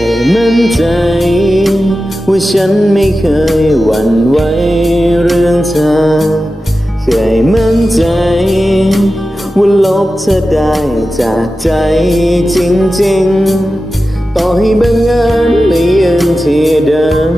ยมั่นใจ ว่าฉันไม่เคยหวั่นไหวเรื่องเธอ เคยมั่นใจ ว่าลบเธอได้จากใจจริงๆ ต่อให้บางงานไม่ยืนที่เดิม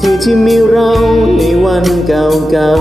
ที่ที่มีเราในวันเก่า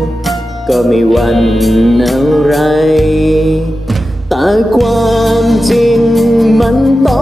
ๆ ก็ไม่วันอะไร แต่ความจริงมันต้อก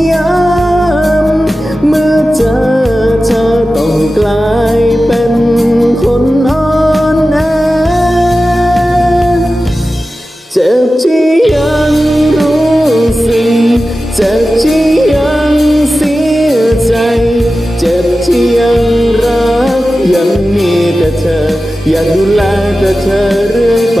อยากดูแลแต่เธอเรื่อยไป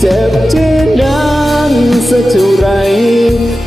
เจ็บที่นานสักเท่าไร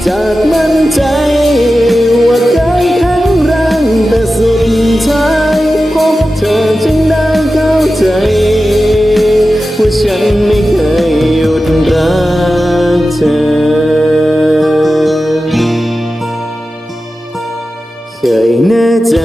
จากมั่นใจว่าเคยแข็งแรงแต่สุดท้ายพบเธอจึงได้เข้าใจ ว่าฉันไม่เคยหยุด เคยแน่ใจ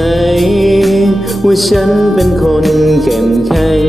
ว่าฉันเป็นคนเข้มแข็ง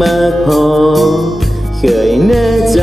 มากพอ เคยแน่ใจ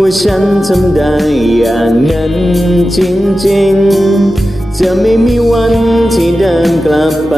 ว่าฉันทำได้อย่างนั้นจริงๆ จะไม่มีวันที่เดินกลับไป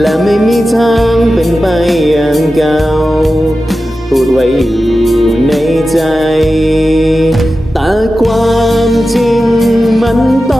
และไม่มีทางเป็นไปอย่างเก่า พูดไว้อยู่ในใจ แต่ความจริงมันต้อก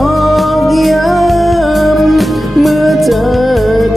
จอ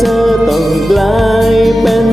เธอต้องกลายเป็น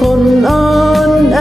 คนอ่อนแอ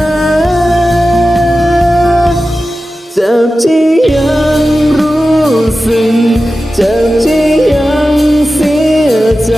เจ็บที่ยังรู้สึกเจ็บที่ยังเสียใจ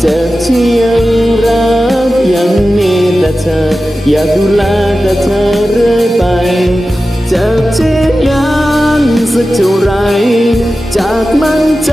เจ็บที่ยังรักยังมีแต่เธอ อยากดูแลแต่เธอเรื่อยไปเจ็บที่นานสักเท่าไรจากมั่นใจ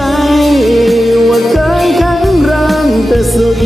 สุด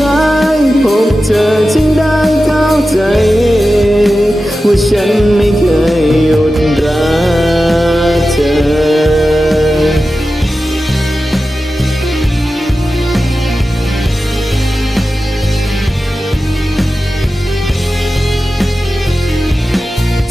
ท้ายพบเธอจึงได้เข้าใจ ว่าฉันไม่เคยหยุดรักเธอ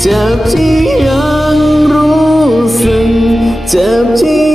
จ็บที่ยังรู้สึกเจ็บที่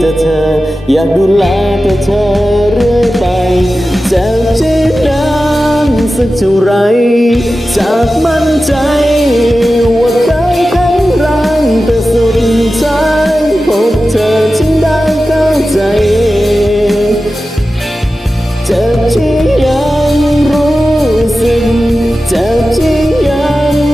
แต่เธอ อยากดูแลแต่เธอเรื่อยไปเจ็บที่นานสักเท่าไร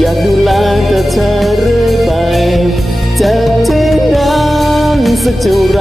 อยากดูแลแต่เธอเรื่อยไปเจ็บที่ด้านสักเท่าไร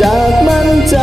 จากมั่นใจ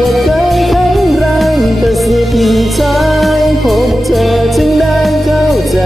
ว่าเคยแข็งแรงแต่สุดท้ายพบเธอจึงได้เข้าใจ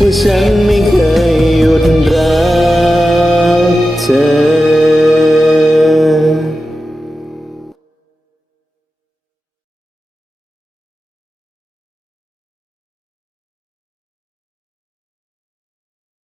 ว่าฉันไม่เคยหยุดรักเธอ